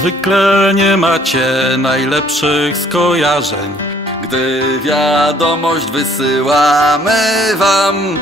Zwykle nie macie najlepszych skojarzeń. Gdy wiadomość wysyłamy wam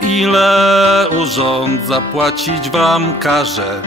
Ile urząd zapłacić wam każe.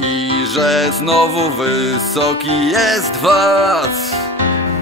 I że znowu wysoki jest VAT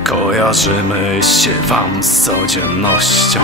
Kojarzymy się wam z codziennością.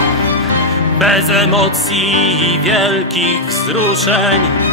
Bez emocji i wielkich wzruszeń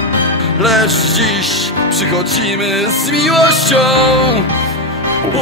Lecz dziś przychodzimy z miłością.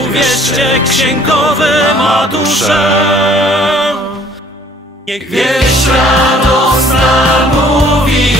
Uwierzcie, księgowy ma duszę. Niech wieść radosna mówi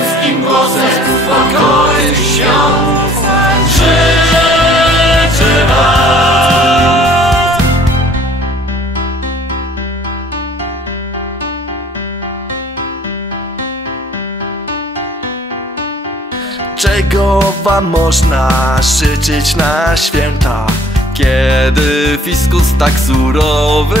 Czego wam można życzyć na święta? Kiedy fiskus tak surowy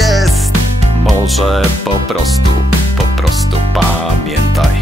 jest Może po prostu, po prostu pamiętaj.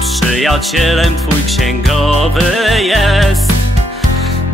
Przyjacielem twój księgowy jest.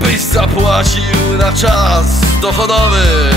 Byś zapłacił na czas dochodowy.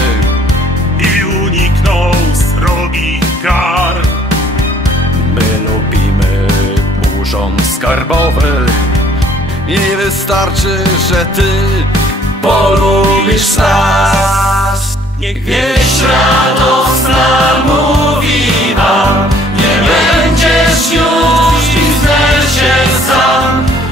I uniknął srogich kar. My lubimy urząd skarbowy. I wystarczy, że ty polubisz nas. Niech wieść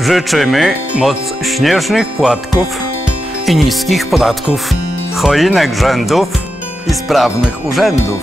Życzymy moc śnieżnych płatków, i niskich podatków. choinek rzędów, I sprawnych urzędów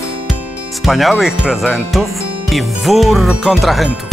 wspaniałych prezentów, i wór kontrahentów.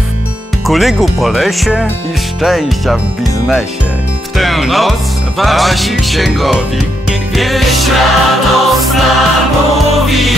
kuligu po lesie, i szczęścia w biznesie W tę noc wasi księgowi Niech wieść radosna mówi